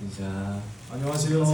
인사 안녕하세요.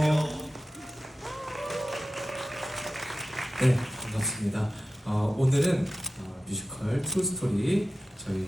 네 반갑습니다 어, 오늘은 어, 뮤지컬 트루스토리 저희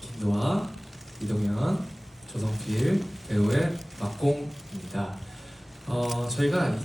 김도아, 이동현, 조성필 배우의 막공입니다 어, 저희가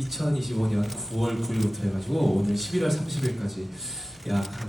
2025년 9월 9일부터 해가지고 오늘 11월 30일까지 약 한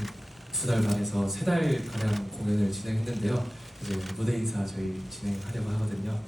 두 달 반에서 세 달 가량 공연을 진행했는데요. 이제 무대 인사 저희 진행하려고 하거든요.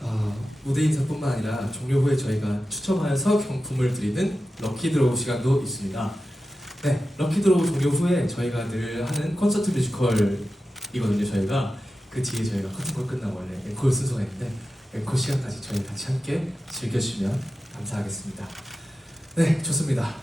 아, 무대 인사뿐만 아니라 종료 후에 저희가 추첨하여서 경품을 드리는 럭키 드로우 시간도 있습니다. 네, 럭키 드로우 종료 후에 저희가 늘 하는 콘서트 뮤지컬이거든요. 저희가 그 뒤에 저희가 커튼콜 끝나고 원래 앵콜 순서가 있는데 앵콜 시간까지 저희 같이 함께 즐겨주시면 감사하겠습니다. 네, 좋습니다.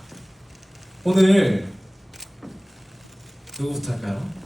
오늘 누구부터 할까요?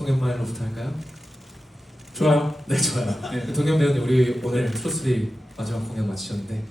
동현마을로부터 할까요? 좋아요. 네, 좋아요. 네, 동현 배우님 우리 오늘 트로스리 마지막 공연 마치셨는데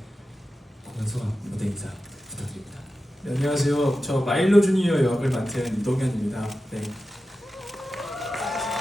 공연 소감 무대 인사 부탁드립니다. 네, 안녕하세요. 저 마일로 주니어 역을 맡은 이동현입니다. 네.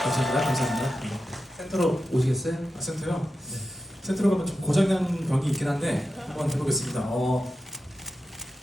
감사합니다. 감사합니다. 네. 센터로 오시겠어요? 아, 센터요? 네. 센터로 가면 좀 고장난 벽이 있긴 한데 한번 해보겠습니다. 어,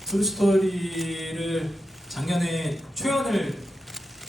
트루스토리를 작년에 초연을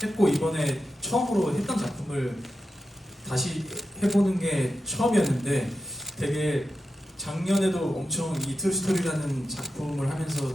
했고 이번에 처음으로 했던 작품을 다시 해보는 게 처음이었는데 되게 작년에도 엄청 이 트루스토리라는 작품을 하면서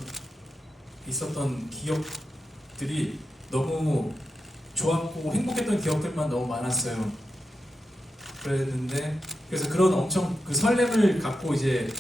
있었던 기억들이 너무 좋았고 행복했던 기억들만 너무 많았어요. 그랬는데 그래서 그런 엄청 그 설렘을 갖고 이제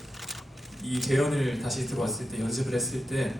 이 재연을 다시 들어왔을 때 연습을 했을 때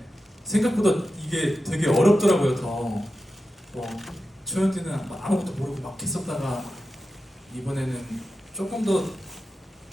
생각보다 이게 되게 어렵더라고요 더. 뭐 초연 때는 막 아무것도 모르고 막 했었다가 이번에는 조금 더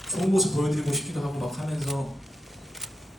좋은 모습 보여드리고 싶기도 하고 막 하면서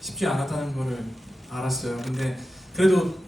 쉽지 않았다는 거를 알았어요. 근데 그래도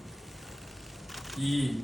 이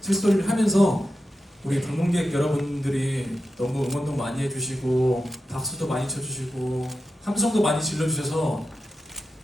실스토리를 하면서 우리 방문객 여러분들이 너무 응원도 많이 해주시고 박수도 많이 쳐주시고 함성도 많이 질러주셔서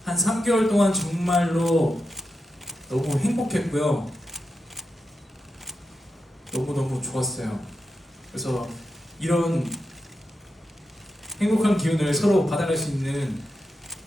한 3개월 동안 정말로 너무 행복했고요. 너무너무 좋았어요. 그래서 이런 행복한 기운을 서로 받아갈 수 있는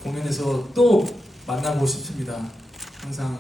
공연에서 또 만나고 싶습니다. 항상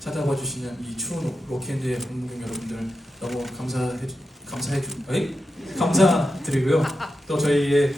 찾아봐 주시는 이 추운 로켓의 방문객 여러분들 너무 감사해 주- 감사해 주 에이? 감사드리고요. 또 저희의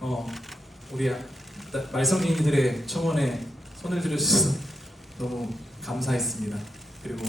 어 우리 나- 말썽쟁이들의 청원에 손을 들어주셔서 너무 감사했습니다. 그리고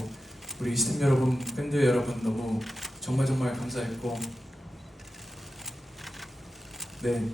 우리 시팀 여러분, 밴드 여러분 너무 정말 정말 감사했고 네.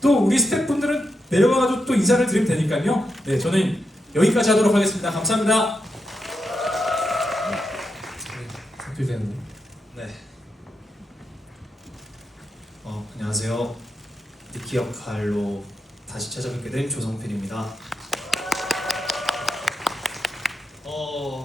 또 우리 스태프분들은 내려가가지고 또 인사를 드리면 되니까요. 네, 저는 여기까지 하도록 하겠습니다. 감사합니다. 배우님. 네. 어, 안녕하세요. 역할로 다시 찾아뵙게 된 조성필입니다.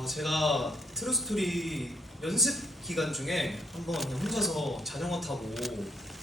어, 제가 트루스토리 연습 기간 중에 한번 혼자서 자전거 타고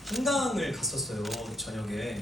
한강을 갔었어요, 저녁에.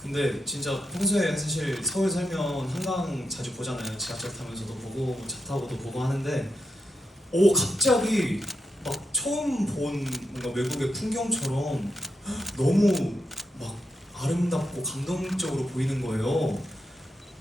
근데 진짜 평소에 사실 서울 살면 한강 자주 보잖아요. 지하철 타면서도 보고 차 타고도 보고 하는데 오 갑자기 막 처음 본 뭔가 외국의 풍경처럼 너무 막 아름답고 감동적으로 보이는 거예요.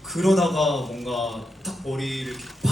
그러다가 뭔가 딱 머리를 이렇게 팍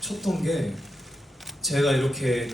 쳤던 게 제가 이렇게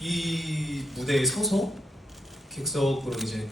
이 무대에 서서 객석으로 이제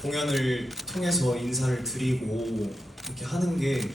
공연을 통해서 인사를 드리고 이렇게 하는 게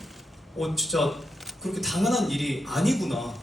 어, 진짜 그렇게 당연한 일이 아니구나.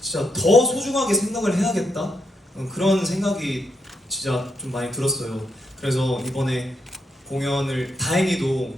진짜 더 소중하게 생각을 해야겠다. 어, 그런 생각이 진짜 좀 많이 들었어요. 그래서 이번에 공연을 다행히도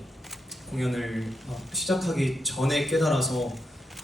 공연을 어, 시작하기 전에 깨달아서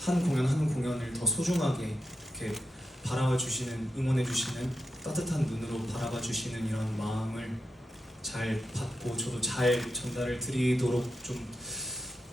한 공연 한 공연을 더 소중하게 이렇게 바라봐 주시는 응원해 주시는 따뜻한 눈으로 바라봐 주시는 이런 마음을 잘 받고 저도 잘 전달을 드리도록 좀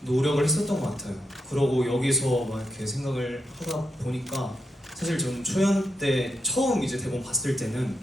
노력을 했었던 것 같아요. 그러고 여기서 막 이렇게 생각을 하다 보니까 사실 저는 초연 때 처음 이제 대본 봤을 때는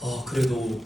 아 그래도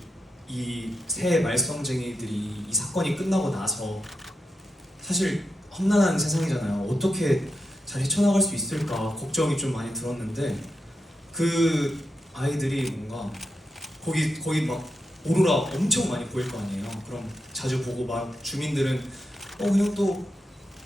이 새 말썽쟁이들이 이 사건이 끝나고 나서 사실 험난한 세상이잖아요. 어떻게 잘 헤쳐나갈 수 있을까 걱정이 좀 많이 들었는데 그 아이들이 뭔가 거기 거기 막 오로라 엄청 많이 보일 거 아니에요. 그럼 자주 보고 막 주민들은 어 그냥 또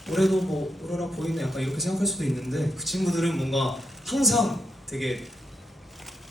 올해도 뭐 오로라 보이네 약간 이렇게 생각할 수도 있는데 그 친구들은 뭔가 항상 되게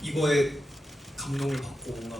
이거에 감동을 받고 뭔가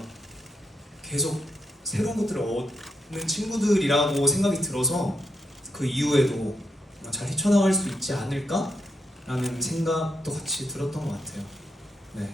계속 새로운 것들을 얻는 친구들이라고 생각이 들어서 그 이후에도 잘 헤쳐나갈 수 있지 않을까라는 생각도 같이 들었던 것 같아요. 네.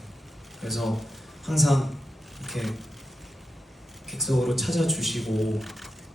그래서 항상 이렇게 객석으로 찾아주시고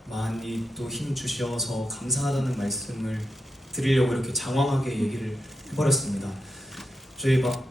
많이 또 힘 주셔서 감사하다는 말씀을 드리려고 이렇게 장황하게 얘기를 해버렸습니다. 저희 막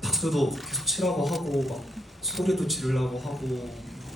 박수도 계속 치라고 하고 막 소리도 지르려고 하고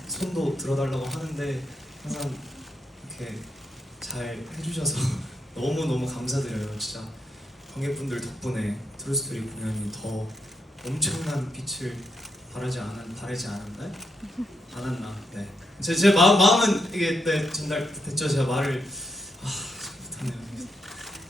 손도 들어달라고 하는데 항상 이렇게 잘 해주셔서 너무 너무 감사드려요. 진짜 관객분들 덕분에 트루스토리 공연이 더 엄청난 빛을 바라지 않은 바라지 않았나? 않았나? 네. 제, 제 마음 마음은 이게 네, 전달됐죠. 제가 말을 아 못하네요.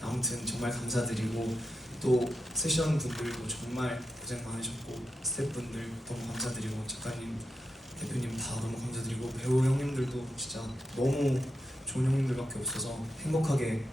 아무튼 정말 감사드리고 또 세션 분들도 정말 고생 많으셨고 스태프분들 너무 감사드리고 작가님 대표님 다 너무 감사드리고 배우 형님들도 진짜 너무 좋은 형님들밖에 없어서 행복하게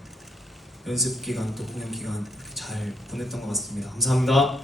연습 기간 또 공연 기간 잘 보냈던 것 같습니다. 감사합니다.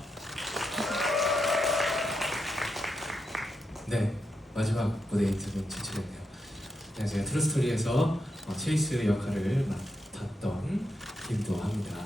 네, 마지막 무대 인터뷰 제출했네요. 안녕하세요. 트루스토리에서 어, 체이스 역할을 맡았던 김도 합니다.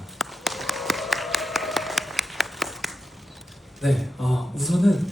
네, 어, 우선은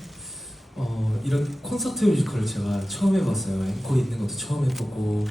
어, 이런 콘서트 뮤지컬을 제가 처음 해봤어요. 앵콜 있는 것도 처음 해보고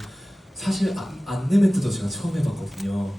사실 안, 안내 멘트도 제가 처음 해봤거든요.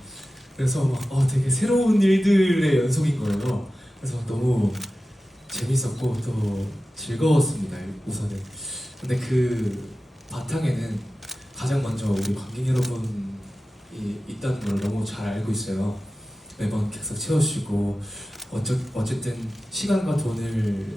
그래서 막 어, 되게 새로운 일들의 연속인 거예요. 그래서 너무 재밌었고 또 즐거웠습니다. 우선은. 근데 그 바탕에는 가장 먼저 우리 관객 여러분이 있다는 걸 너무 잘 알고 있어요. 매번 객석 채워주시고 어쩌, 어쨌든 시간과 돈을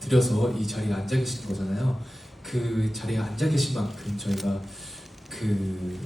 들여서 이 자리에 앉아 계시는 거잖아요. 그 자리에 앉아 계신 만큼 저희가 그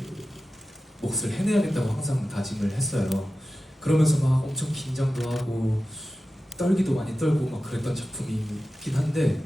몫을 해내야겠다고 항상 다짐을 했어요. 그러면서 막 엄청 긴장도 하고 떨기도 많이 떨고 막 그랬던 작품이긴 한데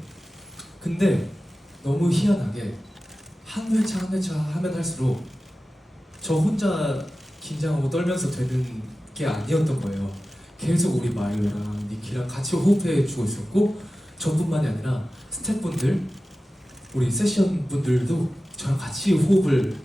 근데 너무 희한하게 한 회차 한 회차 하면 할수록 저 혼자 긴장하고 떨면서 되는 게 아니었던 거예요. 계속 우리 마이오랑 니키랑 같이 호흡해 주고 있었고 저뿐만이 아니라 스태프분들 우리 세션 분들도 저랑 같이 호흡을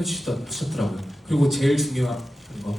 해주셨더라고요. 그리고 제일 중요한 거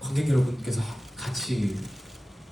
관객 여러분께서 같이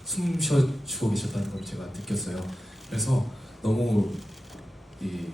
숨 쉬어주고 계셨다는 걸 제가 느꼈어요. 그래서 너무 이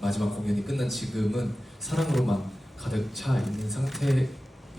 마지막 공연이 끝난 지금은 사랑으로만 가득 차 있는 상태인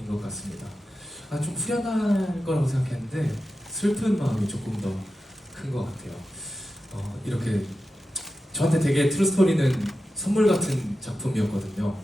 것 같습니다. 아, 좀 후련할 거라고 생각했는데 슬픈 마음이 조금 더 큰 것 같아요. 어, 이렇게 저한테 되게 트루스토리는 선물 같은 작품이었거든요.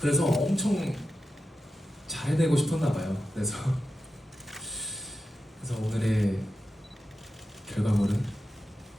그래서 엄청 잘 해내고 싶었나 봐요. 그래서 그래서 오늘의 결과물은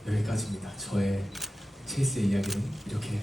여기까지입니다. 저의 체이스의 이야기는 이렇게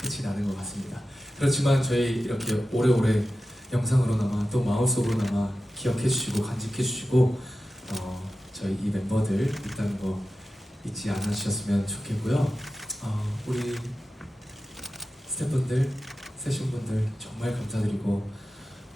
끝이 나는 것 같습니다. 그렇지만 저희 이렇게 오래오래 영상으로나마 또 마음속으로나마 기억해 주시고 간직해 주시고 어, 저희 이 멤버들 있다는 거 잊지 않아 주셨으면 좋겠고요. 어, 우리 스태프분들, 세션분들 정말 감사드리고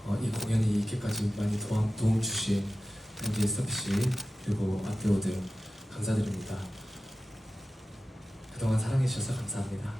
어, 이 공연이 이렇게까지 많이 도움, 도움 주신 현지 스타피 씨 그리고 아태오들 감사드립니다. 그동안 사랑해 주셔서 감사합니다.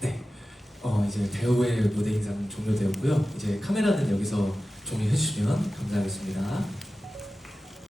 네, 어, 이제 배우의 무대 인상 종료되었고요. 이제 카메라는 여기서 종료해 주시면 감사하겠습니다.